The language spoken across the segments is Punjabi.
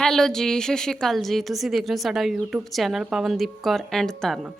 ਹੈਲੋ ਜੀ, ਸਤਿ ਸ਼੍ਰੀ ਅਕਾਲ ਜੀ। ਤੁਸੀਂ ਦੇਖ ਰਹੇ ਹੋ ਸਾਡਾ YouTube channel Pavandeep Kaur and Taran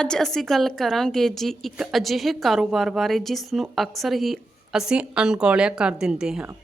ਅੱਜ ਅਸੀਂ ਗੱਲ ਕਰਾਂਗੇ ਜੀ ਇੱਕ ਅਜਿਹੇ ਕਾਰੋਬਾਰ ਬਾਰੇ ਜਿਸ ਨੂੰ ਅਕਸਰ ਹੀ ਅਸੀਂ ਅਣਗੌਲਿਆ ਕਰ ਦਿੰਦੇ ਹਾਂ।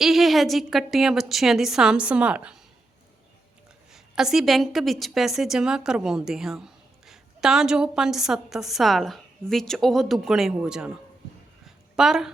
ਇਹ ਹੈ ਜੀ ਕੱਟੀਆਂ ਬੱਚਿਆਂ ਦੀ ਸਾਂਭ ਸੰਭਾਲ। ਅਸੀਂ ਬੈਂਕ ਵਿੱਚ ਪੈਸੇ ਜਮ੍ਹਾਂ ਕਰਵਾਉਂਦੇ ਹਾਂ, ਤਾਂ ਜੋ 5-7 ਸਾਲ ਵਿੱਚ ਉਹ ਦੁੱਗਣੇ ਹੋ ਜਾਣ। ਪਰ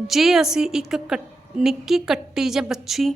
ਜੇ ਅਸੀਂ ਇੱਕ ਕੱਟ- ਨਿੱਕੀ ਕੱਟੀ ਜਾਂ ਬੱਚੀ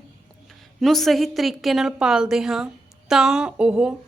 ਨੂੰ ਸਹੀ ਤਰੀਕੇ ਨਾਲ ਪਾਲਦੇ ਹਾਂ, ਤਾਂ ਉਹ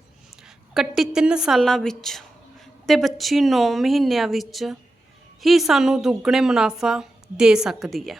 ਕੱਟੀ ਤਿੰਨ ਸਾਲਾਂ ਵਿੱਚ ਅਤੇ ਬੱਚੀ ਨੌ ਮਹੀਨਿਆਂ ਵਿੱਚ ਹੀ ਸਾਨੂੰ ਦੁੱਗਣੇ ਮੁਨਾਫਾ ਦੇ ਸਕਦੀ ਹੈ।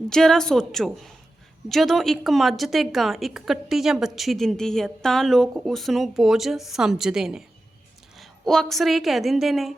ਜਰਾ ਸੋਚੋ, ਜਦੋਂ ਇੱਕ ਮੱਝ ਤੇ ਗਾਂ ਇੱਕ ਕੱਟੀ ਜਾਂ ਬੱਚੀ ਦਿੰਦੀ ਹੈ, ਤਾਂ ਲੋਕ ਉਸ ਨੂੰ ਬੋਝ ਸਮਝਦੇ ਨੇ। ਉਹ ਅਕਸਰ ਇਹ ਕਹਿ ਦਿੰਦੇ ਨੇ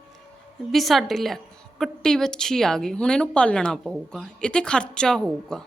ਵੀ ਸਾਡੇ ਲੈ ਕੱਟੀ ਵੱਛੀ ਆ ਗਈ, ਹੁਣ ਇਹਨੂੰ ਪਾਲਣਾ ਪਊਗਾ, ਇਹ ਤੇ ਖਰਚਾ ਹੋਊਗਾ।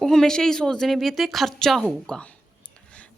ਉਹ ਹਮੇਸ਼ਾ ਹੀ ਸੋਚਦੇ ਨੇ ਵੀ ਇਹ ਤੇ ਖਰਚਾ ਹੋਊਗਾ।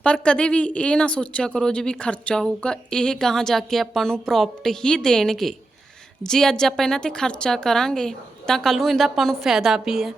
ਪਰ ਕਦੇ ਵੀ ਇਹ ਨਾ ਸੋਚਿਆ ਕਰੋ ਜੀ ਵੀ ਖਰਚਾ ਹੋਊਗਾ, ਇਹ ਗਾਹਾਂ ਜਾ ਕੇ ਆਪਾਂ ਨੂੰ ਪ੍ਰੋਫਿਟ ਹੀ ਦੇਣਗੇ। ਜੇ ਅੱਜ ਆਪਾਂ ਇਹਨਾਂ ਤੇ ਖਰਚਾ ਕਰਾਂਗੇ, ਤਾਂ ਕੱਲ ਨੂੰ ਇਹਦਾ ਆਪਾਂ ਨੂੰ ਫਾਇਦਾ ਵੀ ਹੈ।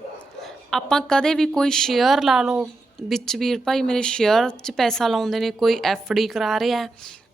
ਆਪਾਂ ਕਦੇ ਵੀ ਕੋਈ ਸ਼ੇਅਰ ਲਾ ਲਓ, ਵਿੱਚ ਵੀਰ ਭਾਈ ਮੇਰੇ ਸ਼ੇਅਰ 'ਚ ਪੈਸਾ ਲਾਉਂਦੇ ਨੇ, ਕੋਈ ਡੀ ਕਰਾ ਰਿਹਾ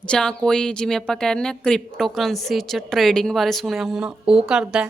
ਜਾਂ ਕੋਈ ਜਿਵੇਂ ਆਪਾਂ ਕਹਿੰਦੇ ਆ ਕ੍ਰਿਪਟੋ ਕਰੰਸੀ 'ਚ ਟਰੇਡਿੰਗ ਬਾਰੇ ਸੁਣਿਆ ਹੋਣਾ, ਉਹ ਕਰਦਾ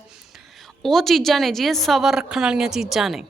ਉਹ ਚੀਜ਼ਾਂ ਨੇ ਜੀ, ਇਹ ਸਬਰ ਰੱਖਣ ਵਾਲੀਆਂ ਚੀਜ਼ਾਂ ਨੇ।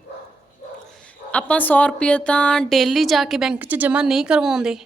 ਆਪਾਂ 100 ਰੁਪਏ ਤਾਂ ਡੇਲੀ ਜਾ ਕੇ ਬੈਂਕ 'ਚ ਜਮ੍ਹਾਂ ਨਹੀਂ ਕਰਵਾਉਂਦੇ।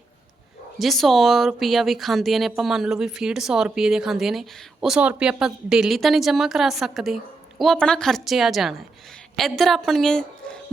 ਜੇ 100 ਰੁਪਿਆ ਵੀ ਖਾਂਦੀਆਂ ਨੇ, ਆਪਾਂ ਮੰਨ ਲਓ ਵੀ ਫੀਡ 100 ਰੁਪਏ ਦੇ ਖਾਂਦੀਆਂ ਨੇ, ਉਹ 100 ਰੁਪਏ ਆਪਾਂ ਡੇਲੀ ਤਾਂ ਨਹੀਂ ਜਮ੍ਹਾਂ ਕਰਾ ਸਕਦੇ। ਉਹ ਆਪਣਾ ਖਰਚੇ ਆ ਜਾਣਾ ਹੈ। ਇੱਧਰ ਆਪਣੀਆਂ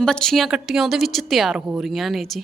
ਬੱਚੀਆਂ ਕੱਟੀਆਂ ਉਹਦੇ ਵਿੱਚ ਤਿਆਰ ਹੋ ਰਹੀਆਂ ਨੇ ਜੀ।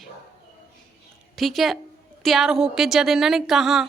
ਠੀਕ ਹੈ? ਤਿਆਰ ਹੋ ਕੇ ਜਦ ਇਹਨਾਂ ਨੇ ਕਹਾ,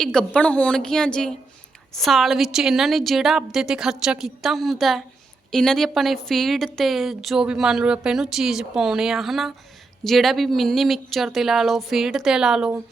ਇਹ ਗੱਬਣ ਹੋਣਗੀਆਂ ਜੀ। ਸਾਲ ਵਿੱਚ ਇਹਨਾਂ ਨੇ ਜਿਹੜਾ ਆਪਦੇ ਤੇ ਖਰਚਾ ਕੀਤਾ ਹੁੰਦਾ ਇਹਨਾਂ ਦੀ ਆਪਾਂ ਨੇ ਫੀਡ ਤੇ ਜੋ ਵੀ ਮੰਨ ਲਓ ਆਪਾਂ ਇਹਨੂੰ ਚੀਜ਼ ਪਾਉਣੇ ਆ, ਹਨਾ। ਜਿਹੜਾ ਵੀ ਮਿੰਨੀ ਮਿਕਸਚਰ ਤੇ ਲਾ ਲਓ, ਫੀਡ ਤੇ ਲਾ ਲਓ,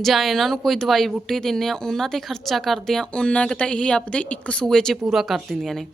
ਜਾਂ ਇਹਨਾਂ ਨੂੰ ਕੋਈ ਦਵਾਈ ਬੂਟੀ ਦਿੰਨੇ ਆ, ਉਹਨਾਂ ਤੇ ਖਰਚਾ ਕਰਦੇ ਆ, ਉਹਨਾਂ ਕੁ ਤਾਂ ਇਹ ਆਪਦੇ ਇੱਕ ਸੂਏ 'ਚ ਪੂਰਾ ਕਰ ਦਿੰਦੀਆਂ ਨੇ।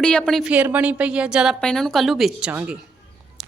ਡੀ ਆਪਣੀ ਫੇਰ ਬਣੀ ਪਈ ਹੈ, ਜਦ ਆਪਾਂ ਇਹਨਾਂ ਨੂੰ ਕੱਲ੍ਹ ਨੂੰ ਵੇਚਾਂਗੇ।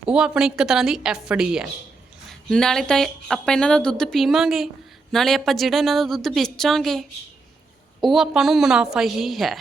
ਉਹ ਆਪਣੀ ਇੱਕ ਤਰ੍ਹਾਂ ਦੀ ਡੀ ਹੈ। ਨਾਲੇ ਤਾਂ ਇਹ- ਆਪਾਂ ਇਹਨਾਂ ਦਾ ਦੁੱਧ ਪੀਵਾਂਗੇ, ਨਾਲੇ ਆਪਾਂ ਜਿਹੜਾ ਇਹਨਾਂ ਦਾ ਦੁੱਧ ਵੇਚਾਂਗੇ, ਉਹ ਆਪਾਂ ਨੂੰ ਮੁਨਾਫਾ ਹੀ ਹੈ।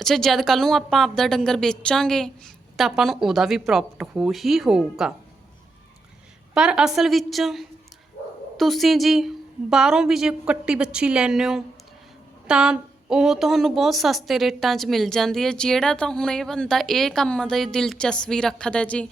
ਅੱਛਾ, ਜਦ ਕੱਲ ਨੂੰ ਆਪਾਂ ਆਪਦਾ ਡੰਗਰ ਵੇਚਾਂਗੇ, ਤਾਂ ਆਪਾਂ ਨੂੰ ਉਹਦਾ ਵੀ ਪ੍ਰੋਫਿਟ ਹੋ ਹੀ ਹੋਊਗਾ। ਪਰ ਅਸਲ ਵਿੱਚ ਤੁਸੀਂ ਜੀ ਬਾਹਰੋਂ ਵੀ ਜੇ ਕੱਟੀ ਬੱਚੀ ਲੈਂਦੇ ਹੋ, ਤਾਂ ਉਹ ਤੁਹਾਨੂੰ ਬਹੁਤ ਸਸਤੇ ਰੇਟਾਂ 'ਚ ਮਿਲ ਜਾਂਦੀ ਹੈ। ਜਿਹੜਾ ਤਾਂ ਹੁਣ ਇਹ ਬੰਦਾ ਇਹ ਕੰਮ ਦਾ ਦਿਲਚਸਪੀ ਰੱਖਦਾ ਜੀ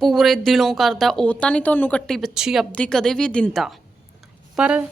ਪੂਰੇ ਦਿਲੋਂ ਕਰਦਾ, ਉਹ ਤਾਂ ਨਹੀਂ ਤੁਹਾਨੂੰ ਕੱਟੀ ਬੱਚੀ ਆਪਦੀ ਕਦੇ ਵੀ ਦਿੰਦਾ। ਪਰ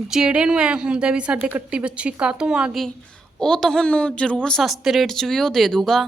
ਜਿਹੜੇ ਨੂੰ ਐ ਹੁੰਦਾ ਵੀ ਸਾਡੇ ਕੱਟੀ ਬੱਚੀ ਕਾਹਤੋਂ ਆ ਗਈ, ਉਹ ਤੁਹਾਨੂੰ ਜ਼ਰੂਰ ਸਸਤੇ ਰੇਟ 'ਚ ਵੀ ਉਹ ਦੇ ਦੂਗਾ,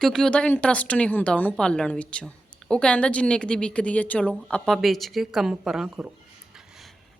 ਕਿਉਂਕਿ ਉਹਦਾ ਇੰਟਰਸਟ ਨਹੀਂ ਹੁੰਦਾ ਉਹਨੂੰ ਪਾਲਣ ਵਿੱਚ। ਉਹ ਕਹਿੰਦਾ ਜਿੰਨੇ ਕੁ ਦੀ ਵਿਕਦੀ ਹੈ, ਚਲੋ ਆਪਾਂ ਵੇਚ ਕੇ ਕੰਮ ਪਰਾਂ ਕਰੋ।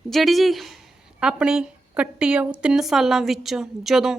ਜਿਹੜੀ ਜੀ ਆਪਣੀ ਕੱਟੀ ਆ, ਉਹ 3 ਸਾਲਾਂ ਵਿੱਚ ਜਦੋਂ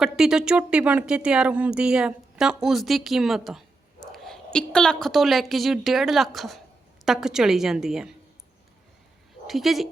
ਕੱਟੀ ਤੋਂ ਝੋਟੀ ਬਣ ਕੇ ਤਿਆਰ ਹੁੰਦੀ ਹੈ, ਤਾਂ ਉਸ ਦੀ ਕੀਮਤ 1 ਲੱਖ ਤੋਂ ਲੈ ਕੇ ਜੀ 1.5 ਲੱਖ ਤੱਕ ਚਲੀ ਜਾਂਦੀ ਹੈ। ਠੀਕ ਹੈ ਜੀ,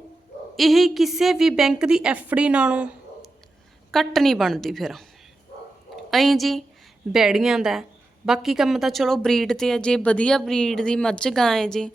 ਇਹ ਕਿਸੇ ਵੀ ਬੈਂਕ ਦੀ ਡੀ ਨਾਲੋਂ ਘੱਟ ਨਹੀਂ ਬਣਦੀ ਫਿਰ। ਐਂ ਜੀ, ਬੈੜੀਆਂ ਦਾ ਬਾਕੀ ਕੰਮ ਤਾਂ ਚਲੋ ਬਰੀਡ ਤੇ ਹੈ। ਜੇ ਵਧੀਆ ਬਰੀਡ ਦੀ ਮੱਝ ਗਾਂ ਹੈ ਜੀ,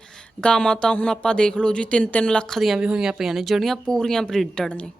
ਗਾਵਾਂ ਤਾਂ ਹੁਣ ਆਪਾਂ ਦੇਖ ਲਓ ਜੀ 3-3 ਲੱਖ ਦੀਆਂ ਵੀ ਹੋਈਆਂ ਪਈਆਂ ਨੇ, ਜਿਹੜੀਆਂ ਪੂਰੀਆਂ ਬਰੀਡਡ ਨੇ।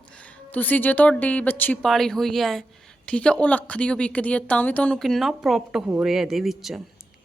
ਤੁਸੀਂ ਜੇ ਤੁਹਾਡੀ ਬੱਚੀ ਪਾਲੀ ਹੋਈ ਹੈ, ਠੀਕ ਹੈ, ਉਹ ਲੱਖ ਦੀ ਉਹ ਵਿਕਦੀ ਹੈ, ਤਾਂ ਵੀ ਤੁਹਾਨੂੰ ਕਿੰਨਾ ਪ੍ਰੋਫਿਟ ਹੋ ਰਿਹਾ ਇਹਦੇ ਵਿੱਚ।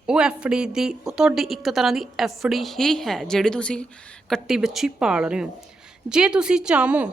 ਉਹ ਡੀ ਦੀ, ਉਹ ਤੁਹਾਡੀ ਇੱਕ ਤਰ੍ਹਾਂ ਦੀ ਡੀ ਹੀ ਹੈ, ਜਿਹੜੀ ਤੁਸੀਂ ਕੱਟੀ ਬੱਚੀ ਪਾਲ ਰਹੇ ਹੋ। ਜੇ ਤੁਸੀਂ ਚਾਹੋ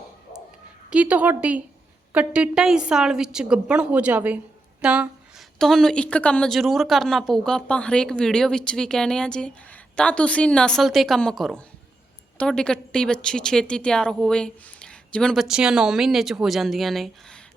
ਕਿ ਤੁਹਾਡੀ ਕੱਟੀ 2.5 ਸਾਲ ਵਿੱਚ ਗੱਬਣ ਹੋ ਜਾਵੇ, ਤਾਂ ਤੁਹਾਨੂੰ ਇੱਕ ਕੰਮ ਜ਼ਰੂਰ ਕਰਨਾ ਪਊਗਾ। ਆਪਾਂ ਹਰੇਕ ਵੀਡੀਓ ਵਿੱਚ ਵੀ ਕਹਿੰਦੇ ਆ ਜੀ, ਤਾਂ ਤੁਸੀਂ ਨਸਲ ਤੇ ਕੰਮ ਕਰੋ। ਤੁਹਾਡੀ ਕੱਟੀ ਬੱਚੀ ਛੇਤੀ ਤਿਆਰ ਹੋਵੇ, ਜਿਵੇਂ ਬੱਚੀਆਂ 9 ਮਹੀਨੇ 'ਚ ਹੋ ਜਾਂਦੀਆਂ ਨੇ।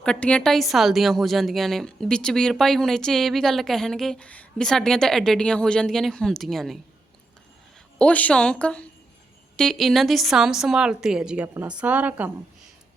ਕੱਟੀਆਂ 2.5 ਸਾਲ ਦੀਆਂ ਹੋ ਜਾਂਦੀਆਂ ਨੇ। ਵਿੱਚ ਵੀਰ ਭਾਈ ਹੁਣ ਇਹ 'ਚ ਇਹ ਵੀ ਗੱਲ ਕਹਿਣਗੇ ਵੀ ਸਾਡੀਆਂ ਤਾਂ ਐਡੇ ਐਡੀਆਂ ਹੋ ਜਾਂਦੀਆਂ ਨੇ, ਹੁੰਦੀਆਂ ਨੇ। ਉਹ ਸ਼ੌਂਕ ਤੇ ਇਹਨਾਂ ਦੀ ਸਾਂਭ ਸੰਭਾਲ ਤੇ ਹੈ ਜੀ ਆਪਣਾ ਸਾਰਾ ਕੰਮ,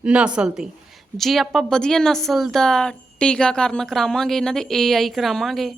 ਨਸਲ ਤੇ। ਜੇ ਆਪਾਂ ਵਧੀਆ ਨਸਲ ਦਾ ਟੀਕਾਕਰਨ ਕਰਾਵਾਂਗੇ, ਇਹਨਾਂ ਦੇ ਏਆਈ ਕਰਾਵਾਂਗੇ,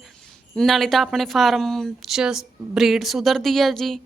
ਨਾਲੇ ਤਾਂ ਆਪਣੇ ਫਾਰਮ 'ਚ ਬਰੀਡ ਸੁਧਰਦੀ ਹੈ ਜੀ।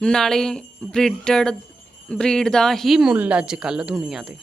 ਨਾਲੇ ਬਰੀਡਡ, ਬਰੀਡ ਦਾ ਹੀ ਮੁੱਲ ਅੱਜ ਕੱਲ ਦੁਨੀਆ ਤੇ।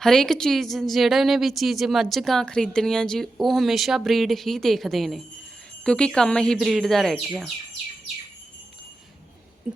ਹਰੇਕ ਚੀਜ਼, ਜਿਹੜਾ ਉਹਨੇ ਵੀ ਚੀਜ਼ ਮੱਝ ਗਾਂ ਖਰੀਦਣੀਆਂ ਜੀ, ਉਹ ਹਮੇਸ਼ਾ ਬਰੀਡ ਹੀ ਦੇਖਦੇ ਨੇ, ਕਿਉਂਕਿ ਕੰਮ ਹੀ ਬਰੀਡ ਦਾ ਰਹਿ ਗਿਆ।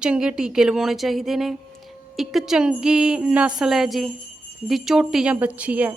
ਚੰਗੇ ਟੀਕੇ ਲਵਾਉਣੇ ਚਾਹੀਦੇ ਨੇ। ਇੱਕ ਚੰਗੀ ਨਸਲ ਹੈ ਜੀ, ਦੀ ਝੋਟੀ ਜਾਂ ਬੱਚੀ ਹੈ,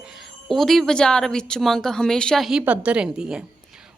ਉਹਦੀ ਬਾਜ਼ਾਰ ਵਿੱਚ ਮੰਗ ਹਮੇਸ਼ਾ ਹੀ ਵੱਧ ਰਹਿੰਦੀ ਹੈ।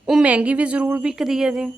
ਉਹ ਮਹਿੰਗੀ ਵੀ ਜ਼ਰੂਰ ਵਿਕਦੀ ਹੈ ਜੀ,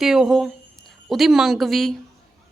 ਤੇ ਉਹ, ਉਹਦੀ ਮੰਗ ਵੀ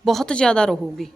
ਬਹੁਤ ਜ਼ਿਆਦਾ ਰਹੂਗੀ।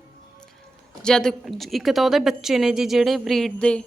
ਜਦ ਇੱਕ ਤਾਂ ਉਹਦੇ ਬੱਚੇ ਨੇ ਜੀ, ਜਿਹੜੇ ਬਰੀਡ ਦੇ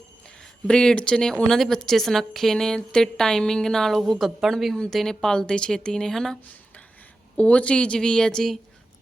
ਬਰੀਡ 'ਚ ਨੇ, ਉਹਨਾਂ ਦੇ ਬੱਚੇ ਸੁਨੱਖੇ ਨੇ ਅਤੇ ਟਾਈਮਿੰਗ ਨਾਲ ਉਹ ਗੱਭਣ ਵੀ ਹੁੰਦੇ ਨੇ ਪਲਦੇ ਛੇਤੀ ਨੇ ਹੈ ਨਾ ਉਹ ਚੀਜ਼ ਵੀ ਹੈ ਜੀ।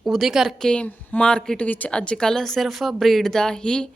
ਉਹਦੇ ਕਰਕੇ ਮਾਰਕੀਟ ਵਿੱਚ ਅੱਜ ਕੱਲ੍ਹ ਸਿਰਫ ਬਰੀਡ ਦਾ ਹੀ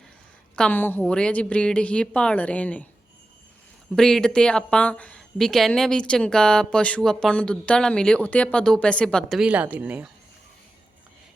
ਕੰਮ ਹੋ ਰਿਹਾ ਜੀ, ਬਰੀਡ ਹੀ ਭਾਲ ਰਹੇ ਨੇ। ਬਰੀਡ ਤੇ ਆਪਾਂ ਵੀ ਕਹਿੰਦੇ ਆ ਵੀ ਚੰਗਾ ਪਸ਼ੂ ਆਪਾਂ ਨੂੰ ਦੁੱਧ ਵਾਲਾ ਮਿਲੇ ਉਹ 'ਤੇ ਆਪਾਂ ਦੋ ਪੈਸੇ ਵੱਧ ਵੀ ਲਾ ਦਿੰਨੇ ਆ।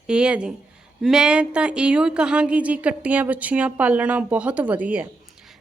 ਇਹ ਹੈ ਜੀ। ਮੈਂ ਤਾਂ ਇਹੋ ਹੀ ਕਹਾਂਗੀ ਜੀ ਕੱਟੀਆਂ ਬੱਚੀਆਂ ਪਾਲਣਾ ਬਹੁਤ ਵਧੀਆ।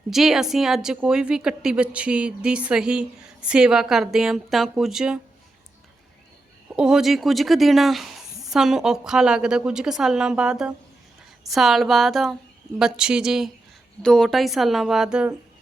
ਜੇ ਅਸੀਂ ਅੱਜ ਕੋਈ ਵੀ ਕੱਟੀ ਬੱਚੀ ਦੀ ਸਹੀ ਸੇਵਾ ਕਰਦੇ ਹਾਂ, ਤਾਂ ਕੁਝ ਉਹ ਜੀ ਕੁਝ ਕੁ ਦਿਨ ਸਾਨੂੰ ਔਖਾ ਲੱਗਦਾ, ਕੁਝ ਕੁ ਸਾਲਾਂ ਬਾਅਦ, ਸਾਲ ਬਾਅਦ ਬੱਚੀ ਜੀ 2-2.5 ਸਾਲਾਂ ਬਾਅਦ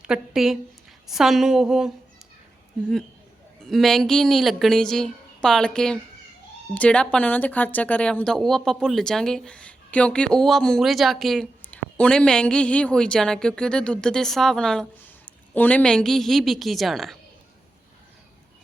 ਕੱਟੀ, ਸਾਨੂੰ ਉਹ ਮਹਿੰਗੀ ਨਹੀਂ ਲੱਗਣੀ ਜੀ, ਪਾਲ ਕੇ ਜਿਹੜਾ ਆਪਾਂ ਨੇ ਉਹਨਾਂ ਤੇ ਖਰਚਾ ਕਰਿਆ ਹੁੰਦਾ, ਉਹ ਆਪਾਂ ਭੁੱਲ ਜਾਾਂਗੇ, ਕਿਉਂਕਿ ਉਹ ਆ ਮੂਰੇ ਜਾ ਕੇ ਉਹਨੇ ਮਹਿੰਗੀ ਹੀ ਹੋਈ ਜਾਣਾ ਕਿਉਂਕਿ ਉਹਦੇ ਦੁੱਧ ਦੇ ਹਿਸਾਬ ਨਾਲ ਉਹਨੇ ਮਹਿੰਗੀ ਹੀ ਵਿਕੀ ਜਾਣਾ।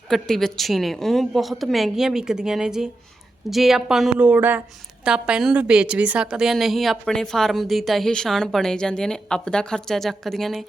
ਕੱਟੀ ਬੱਚੀ ਨੇ। ਉਹ ਬਹੁਤ ਮਹਿੰਗੀਆਂ ਵਿਕਦੀਆਂ ਨੇ ਜੀ। ਜੇ ਆਪਾਂ ਨੂੰ ਲੋੜ ਹੈ ਤਾਂ ਆਪਾਂ ਇਹਨਾਂ ਨੂੰ ਵੇਚ ਵੀ ਸਕਦੇ ਆ ਨਹੀਂ, ਆਪਣੇ ਫਾਰਮ ਦੀ ਤਾਂ ਇਹ ਸ਼ਾਨ ਬਣੇ ਜਾਂਦੀਆਂ ਨੇ। ਆਪਦਾ ਖਰਚਾ ਚੱਕਦੀਆਂ ਨੇ।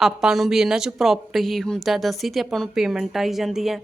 ਆਪਾਂ ਨੂੰ ਵੀ ਇਹਨਾਂ 'ਚ ਪ੍ਰੋਫਿਟ ਹੀ ਹੁੰਦਾ। ਦਸੀ ਤੇ ਆਪਾਂ ਨੂੰ ਪੇਮੈਂਟ ਆਈ ਜਾਂਦੀ ਹੈ।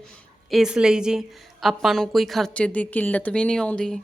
ਇਸ ਲਈ ਜੀ ਆਪਾਂ ਨੂੰ ਕੋਈ ਖਰਚੇ ਦੀ ਕਿੱਲਤ ਵੀ ਨਹੀਂ ਆਉਂਦੀ।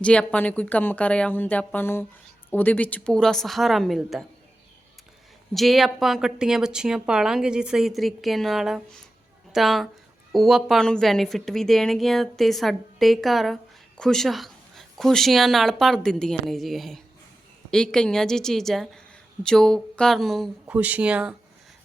ਜੇ ਆਪਾਂ ਨੇ ਕੋਈ ਕੰਮ ਕਰਿਆ ਹੁੰਦਾ, ਆਪਾਂ ਨੂੰ ਉਹਦੇ ਵਿੱਚ ਪੂਰਾ ਸਹਾਰਾ ਮਿਲਦਾ। ਜੇ ਆਪਾਂ ਕੱਟੀਆਂ ਬੱਚੀਆਂ ਪਾਲਾਂਗੇ ਜੀ ਸਹੀ ਤਰੀਕੇ ਨਾਲ, ਤਾਂ ਉਹ ਆਪਾਂ ਨੂੰ ਬੈਨੀਫਿਟ ਵੀ ਦੇਣਗੀਆਂ ਤੇ ਸਾਡੇ ਘਰ ਖੁਸ਼ ਖੁਸ਼ੀਆਂ ਨਾਲ ਭਰ ਦਿੰਦੀਆਂ ਨੇ ਜੀ ਇਹ। ਇਹ ਕਈਆਂ ਜੀ ਚੀਜ਼ ਹੈ ਜੋ ਘਰ ਨੂੰ ਖੁਸ਼ੀਆਂ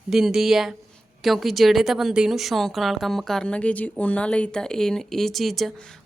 ਦਿੰਦੀ ਹੈ, ਕਿਉਂਕਿ ਜਿਹੜੇ ਤਾਂ ਬੰਦੇ ਨੂੰ ਸ਼ੌਂਕ ਨਾਲ ਕੰਮ ਕਰਨਗੇ ਜੀ, ਉਹਨਾਂ ਲਈ ਤਾਂ ਇਹ ਇਹ ਚੀਜ਼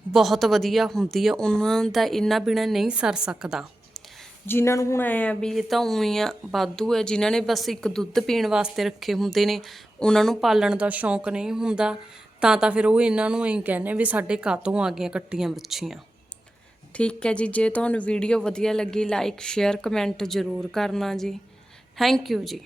ਬਹੁਤ ਵਧੀਆ ਹੁੰਦੀ ਹੈ। ਉਹਨਾਂ ਦਾ ਇੰਨਾ ਬਿਨਾ ਨਹੀਂ ਸਰ ਸਕਦਾ। ਜਿਨ੍ਹਾਂ ਨੂੰ ਹੁਣ ਐਂ ਆ ਵੀ ਇਹ ਤਾਂ ਉਹੀ ਆ, ਵਾਧੂ ਹੈ ਜਿਨ੍ਹਾਂ ਨੇ ਬਸ ਇੱਕ ਦੁੱਧ ਪੀਣ ਵਾਸਤੇ ਰੱਖੇ ਹੁੰਦੇ ਨੇ, ਉਹਨਾਂ ਨੂੰ ਪਾਲਣ ਦਾ ਸ਼ੌਂਕ ਨਹੀਂ ਹੁੰਦਾ। ਤਾਂ ਤਾਂ ਫਿਰ ਉਹ ਇਹਨਾਂ ਨੂੰ ਐਂ ਕਹਿੰਦੇ ਵੀ ਸਾਡੇ ਕਾਤੋਂ ਆ ਗਈਆਂ ਕੱਟੀਆਂ ਬੱਚੀਆਂ। ਠੀਕ ਹੈ ਜੀ, ਜੇ ਤੁਹਾਨੂੰ ਵੀਡੀਓ ਵਧੀਆ ਲੱਗੀ ਲਾਈਕ ਸ਼ੇਅਰ ਕਮੈਂਟ ਜ਼ਰੂਰ ਕਰਨਾ ਜੀ। ਥੈਂਕ ਯੂ ਜੀ।